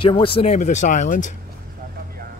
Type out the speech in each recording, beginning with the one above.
Jim, what's the name of this island?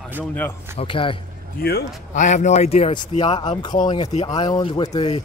I don't know. Okay. Do you? I have no idea. It's the I'm calling it the island with the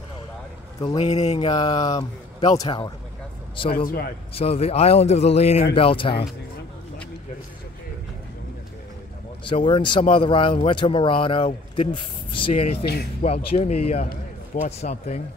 the leaning um, bell tower. So That's the right. so the island of the leaning bell tower. amazing. Let- let me just- So we're in some other island. We went to Murano. Didn't see anything. Well, Jimmy uh, bought something,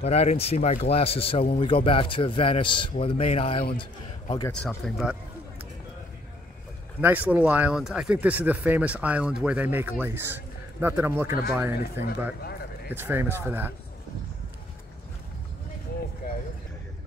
but I didn't see my glasses. So when we go back to Venice or the main island, I'll get something. But nice little island. I think this is the famous island where they make lace. Not that I'm looking to buy anything, but it's famous for that.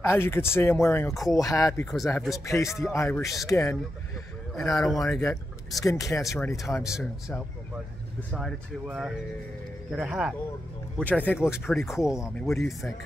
As you can see, I'm wearing a cool hat because I have this pasty Irish skin and I don't want to get skin cancer anytime soon. So decided to uh, get a hat, which I think looks pretty cool on me. What do you think?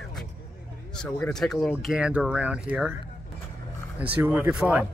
So we're going to take a little gander around here and see what we can find.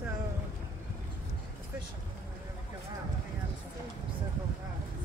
So, officially, when we go out, we have to do several routes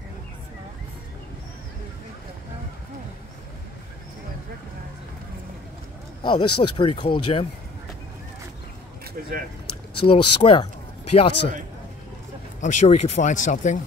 and spots. We think of how homes to like recognize it. Oh, this looks pretty cool, Jim. What's that? It's a little square, piazza. right. I'm sure we could find something.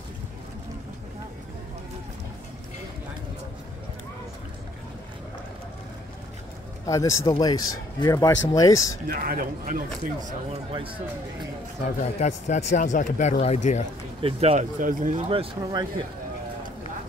Uh, this is the lace. You're gonna buy some lace? No, I don't. I don't think so. I want to buy something to eat. Okay, that's that sounds like a better idea. It does, doesn't it? There's a restaurant right here.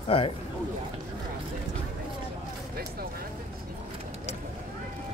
All right.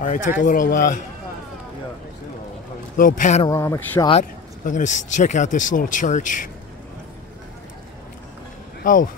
All right, take a little uh, little panoramic shot. I'm gonna check out this little church. Oh,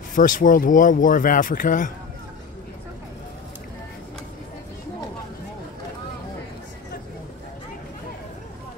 First World War, War of Africa.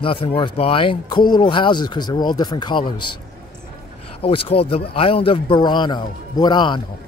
Nothing worth buying. Cool little houses because they're all different colors. Oh, it's called the Island of Burano. Burano.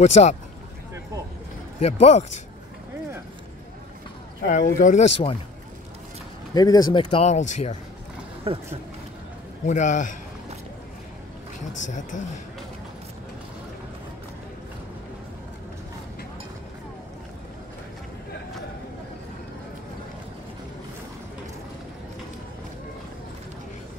What's up? They're booked. They're booked. Yeah. All right, we'll go to this one. Maybe there's a McDonald's here. when uh, Piazzetta.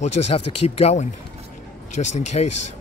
We'll just have to keep going, just in case.